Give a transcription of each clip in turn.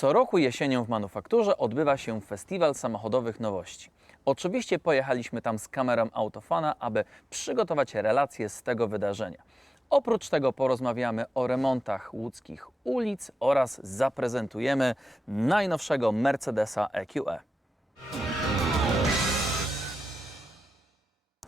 Co roku jesienią w manufakturze odbywa się festiwal samochodowych nowości. Oczywiście pojechaliśmy tam z kamerą Autofana, aby przygotować relacje z tego wydarzenia. Oprócz tego porozmawiamy o remontach łódzkich ulic oraz zaprezentujemy najnowszego Mercedesa EQE.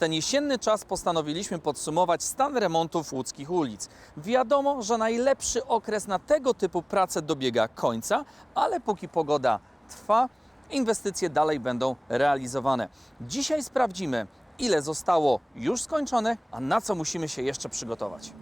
Ten jesienny czas postanowiliśmy podsumować stan remontów łódzkich ulic. Wiadomo, że najlepszy okres na tego typu prace dobiega końca, ale póki pogoda trwa, inwestycje dalej będą realizowane. Dzisiaj sprawdzimy, ile zostało już skończone, a na co musimy się jeszcze przygotować.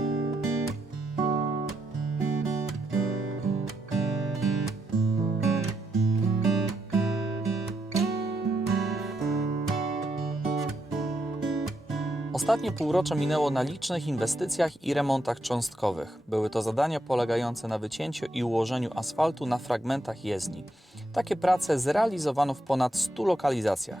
Ostatnie półrocze minęło na licznych inwestycjach i remontach cząstkowych. Były to zadania polegające na wycięciu i ułożeniu asfaltu na fragmentach jezdni. Takie prace zrealizowano w ponad 100 lokalizacjach.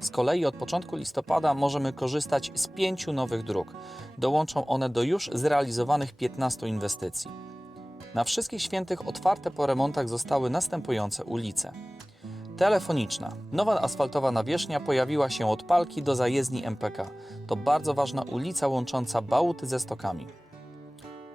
Z kolei od początku listopada możemy korzystać z pięciu nowych dróg. Dołączą one do już zrealizowanych 15 inwestycji. Na wszystkich świętych otwarte po remontach zostały następujące ulice. Telefoniczna. Nowa asfaltowa nawierzchnia pojawiła się od Palki do zajezdni MPK. To bardzo ważna ulica łącząca Bałuty ze Stokami.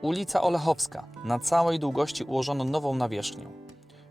Ulica Olechowska. Na całej długości ułożono nową nawierzchnię.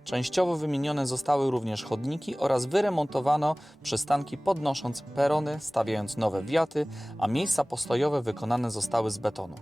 Częściowo wymienione zostały również chodniki oraz wyremontowano przystanki podnosząc perony, stawiając nowe wiaty, a miejsca postojowe wykonane zostały z betonu.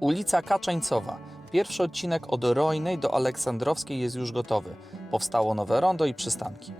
Ulica Kaczeńcowa. Pierwszy odcinek od Rojnej do Aleksandrowskiej jest już gotowy. Powstało nowe rondo i przystanki.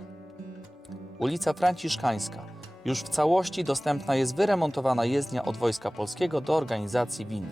Ulica Franciszkańska. Już w całości dostępna jest wyremontowana jezdnia od Wojska Polskiego do organizacji WIN.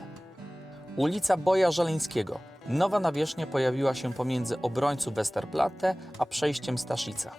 Ulica Boja Żeleńskiego. Nowa nawierzchnia pojawiła się pomiędzy obrońców Westerplatte a przejściem Staszica.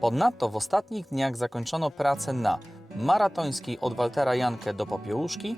Ponadto w ostatnich dniach zakończono pracę na Maratońskiej od Waltera Jankę do Popiełuszki,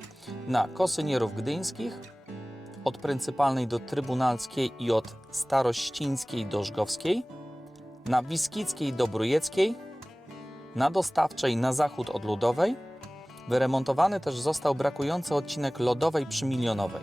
na Kosynierów Gdyńskich, od Pryncypalnej do Trybunalskiej i od Starościńskiej do Żgowskiej, na Wiskickiej do Brujeckiej, na Dostawczej na zachód od Ludowej. Wyremontowany też został brakujący odcinek Lodowej przy Milionowej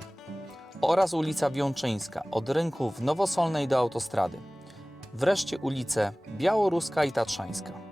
oraz ulica Wiączyńska od rynku w Nowosolnej do autostrady. Wreszcie ulice Białoruska i Tatrzańska.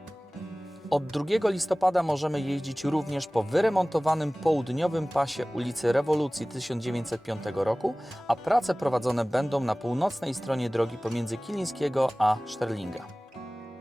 Od 2 listopada możemy jeździć również po wyremontowanym południowym pasie ulicy Rewolucji 1905 roku, a prace prowadzone będą na północnej stronie drogi pomiędzy Kilińskiego a Szterlinga.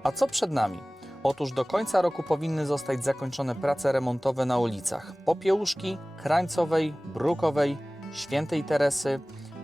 A co przed nami? Otóż do końca roku powinny zostać zakończone prace remontowe na ulicach Popiełuszki, Krańcowej, Brukowej, Świętej Teresy,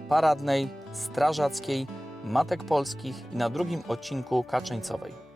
Paradnej, Strażackiej, Matek Polskich i na drugim odcinku Kaczeńcowej.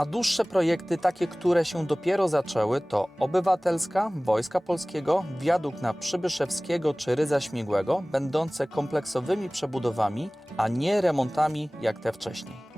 A dłuższe projekty, takie, które się dopiero zaczęły, to Obywatelska, Wojska Polskiego, wiadukt na Przybyszewskiego czy Rydza Śmigłego, będące kompleksowymi przebudowami, a nie remontami jak te wcześniej.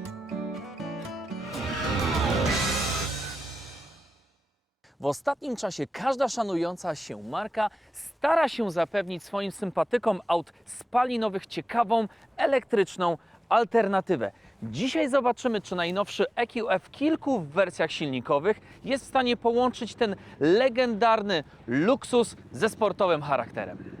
W ostatnim czasie każda szanująca się marka stara się zapewnić swoim sympatykom aut spalinowych ciekawą, elektryczną alternatywę. Dzisiaj zobaczymy, czy najnowszy EQE w kilku wersjach silnikowych jest w stanie połączyć ten legendarny luksus ze sportowym charakterem.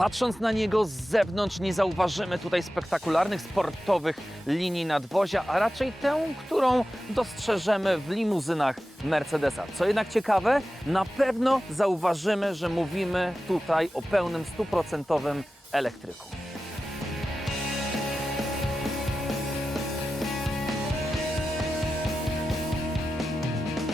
Patrząc na niego z zewnątrz nie zauważymy tutaj spektakularnych sportowych linii nadwozia, a raczej tę, którą dostrzeżemy w limuzynach Mercedesa. Co jednak ciekawe, na pewno zauważymy, że mówimy tutaj o pełnym stuprocentowym elektryku.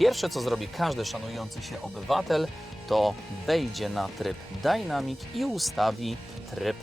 Pierwsze, co zrobi każdy szanujący się obywatel, to wejdzie na tryb Dynamic i ustawi tryb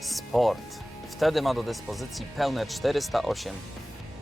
Sport. Wtedy ma do dyspozycji pełne 408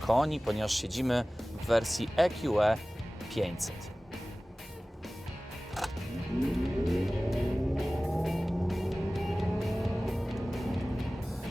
koni, ponieważ siedzimy w wersji EQE 500.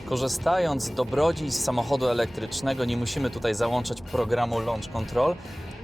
Korzystając z dobrodziejstw samochodu elektrycznego, nie musimy tutaj załączać programu Launch Control,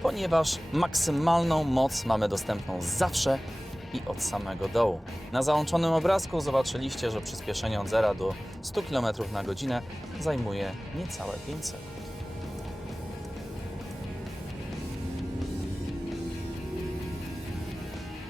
ponieważ maksymalną moc mamy dostępną zawsze i od samego dołu. Na załączonym obrazku zobaczyliście, że przyspieszenie od 0 do 100 km na godzinę zajmuje niecałe 5 sekund.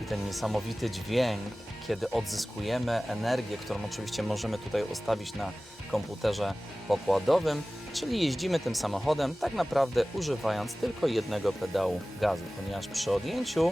I ten niesamowity dźwięk, kiedy odzyskujemy energię, którą oczywiście możemy tutaj ustawić na komputerze pokładowym, czyli jeździmy tym samochodem tak naprawdę używając tylko jednego pedału gazu, ponieważ przy odjęciu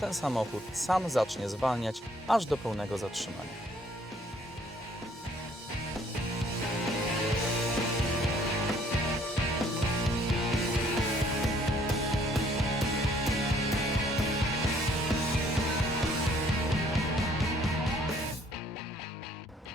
ten samochód sam zacznie zwalniać aż do pełnego zatrzymania.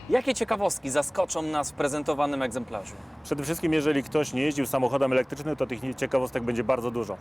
Jakie ciekawostki zaskoczą nas w prezentowanym egzemplarzu? Przede wszystkim, jeżeli ktoś nie jeździł samochodem elektrycznym, to tych ciekawostek będzie bardzo dużo.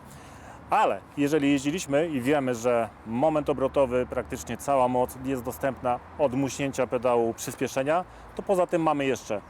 Ale jeżeli jeździliśmy i wiemy, że moment obrotowy, praktycznie cała moc jest dostępna od muśnięcia pedału przyspieszenia, to poza tym mamy jeszcze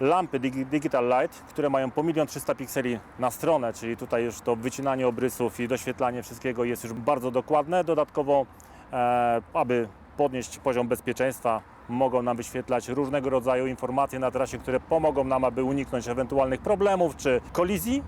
lampy Digi- Digital Light, które mają po 1 300 pikseli na stronę, czyli tutaj już to wycinanie obrysów i doświetlanie wszystkiego jest już bardzo dokładne. Dodatkowo, e, aby podnieść poziom bezpieczeństwa, mogą nam wyświetlać różnego rodzaju informacje na trasie, które pomogą nam, aby uniknąć ewentualnych problemów czy kolizji.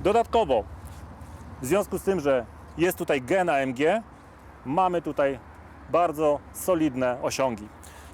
Dodatkowo, w związku z tym, że jest tutaj gen AMG, mamy tutaj bardzo solidne osiągi.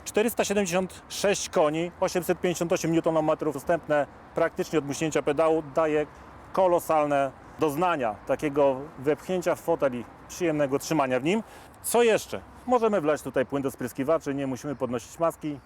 476 koni, 858 Nm dostępne praktycznie od muśnięcia pedału daje kolosalne doznania takiego wepchnięcia w fotel i przyjemnego trzymania w nim. Co jeszcze? Możemy wlać tutaj płyn do spryskiwaczy, nie musimy podnosić maski.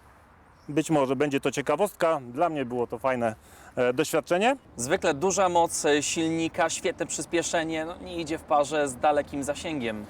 Być może będzie to ciekawostka. Dla mnie było to fajne e, doświadczenie. Zwykle duża moc e, silnika, świetne przyspieszenie, no, nie idzie w parze z dalekim zasięgiem.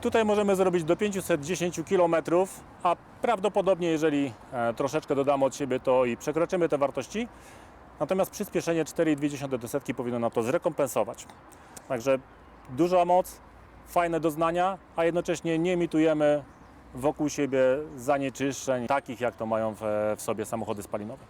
Tutaj możemy zrobić do 510 km, a prawdopodobnie jeżeli e, troszeczkę dodamy od siebie, to i przekroczymy te wartości. Natomiast przyspieszenie 4,2 do setki powinno nam to zrekompensować. Także duża moc, fajne doznania, a jednocześnie nie emitujemy wokół siebie zanieczyszczeń, takich jak to mają w, w sobie samochody spalinowe.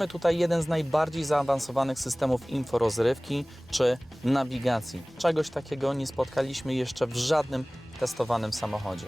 Widzimy tutaj jeden z najbardziej zaawansowanych systemów inforozrywki czy nawigacji. Czegoś takiego nie spotkaliśmy jeszcze w żadnym testowanym samochodzie.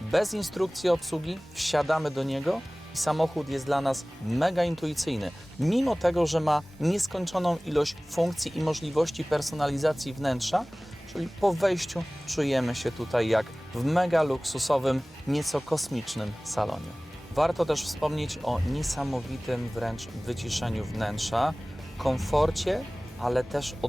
Bez instrukcji obsługi wsiadamy do niego i samochód jest dla nas mega intuicyjny. Mimo tego, że ma nieskończoną ilość funkcji i możliwości personalizacji wnętrza, czyli po wejściu czujemy się tutaj jak w mega luksusowym, nieco kosmicznym salonie. Warto też wspomnieć o niesamowitym wręcz wyciszeniu wnętrza, komforcie, ale też o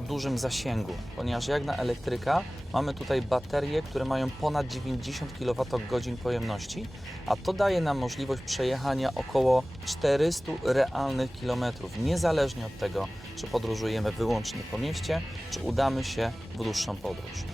dużym zasięgu, ponieważ jak na elektryka mamy tutaj baterie, które mają ponad 90 kWh pojemności, a to daje nam możliwość przejechania około 400 realnych kilometrów, niezależnie od tego, czy podróżujemy wyłącznie po mieście, czy udamy się w dłuższą podróż.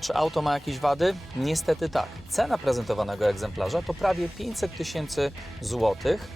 Czy auto ma jakieś wady? Niestety tak. Cena prezentowanego egzemplarza to prawie 500 tysięcy złotych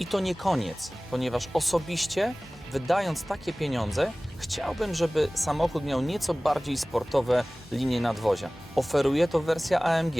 i to nie koniec, ponieważ osobiście wydając takie pieniądze, chciałbym, żeby samochód miał nieco bardziej sportowe linie nadwozia. Oferuje to wersja AMG,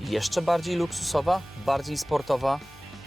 jeszcze bardziej luksusowa, bardziej sportowa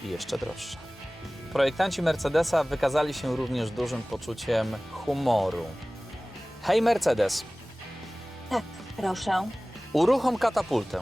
i jeszcze droższa. Projektanci Mercedesa wykazali się również dużym poczuciem humoru. Hej Mercedes, Tak, proszę. uruchom katapultę.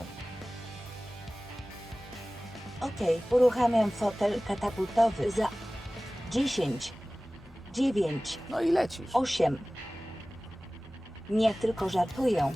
Okej, uruchamiam fotel katapultowy za 10, 9, No i lecisz. 8. Nie tylko żartuję.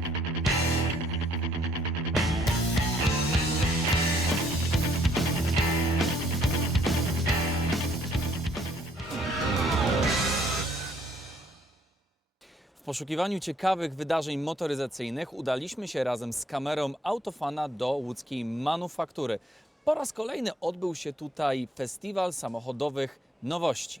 Poszukiwaniu ciekawych wydarzeń motoryzacyjnych udaliśmy się razem z kamerą Autofana do łódzkiej manufaktury. Po raz kolejny odbył się tutaj festiwal samochodowych nowości.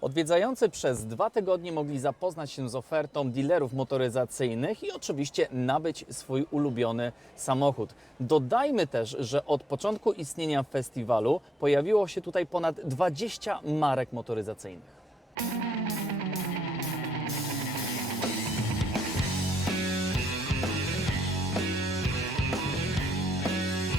Odwiedzający przez dwa tygodnie mogli zapoznać się z ofertą dealerów motoryzacyjnych i oczywiście nabyć swój ulubiony samochód. Dodajmy też, że od początku istnienia festiwalu pojawiło się tutaj ponad 20 marek motoryzacyjnych.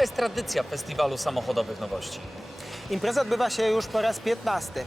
Jaka jest tradycja festiwalu samochodowych nowości? Impreza odbywa się już po raz 15.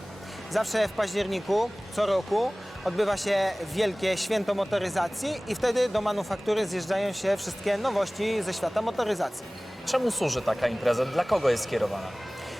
Zawsze w październiku, co roku, odbywa się wielkie święto motoryzacji i wtedy do manufaktury zjeżdżają się wszystkie nowości ze świata motoryzacji. Czemu służy taka impreza? Dla kogo jest skierowana?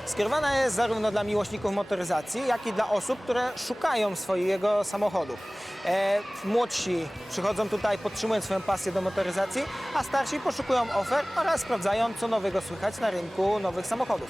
Skierowana jest zarówno dla miłośników motoryzacji, jak i dla osób, które szukają swojego samochodu. E, młodsi przychodzą tutaj, podtrzymując swoją pasję do motoryzacji, a starsi poszukują ofert oraz sprawdzają, co nowego słychać na rynku nowych samochodów.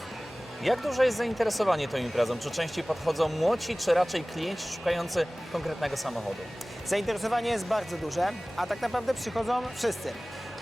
Jak duże jest zainteresowanie tą imprezą? Czy częściej podchodzą młodzi, czy raczej klienci szukający konkretnego samochodu? Zainteresowanie jest bardzo duże, a tak naprawdę przychodzą wszyscy.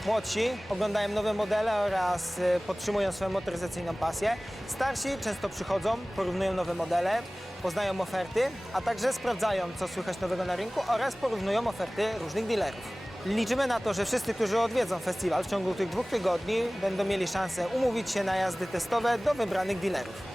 Młodsi oglądają nowe modele oraz y, podtrzymują swoją motoryzacyjną pasję. Starsi często przychodzą, porównują nowe modele, poznają oferty, a także sprawdzają, co słychać nowego na rynku oraz porównują oferty różnych dealerów. Liczymy na to, że wszyscy, którzy odwiedzą festiwal w ciągu tych dwóch tygodni, będą mieli szansę umówić się na jazdy testowe do wybranych dealerów.